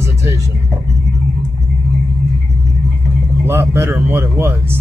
hesitation. A lot better than what it was.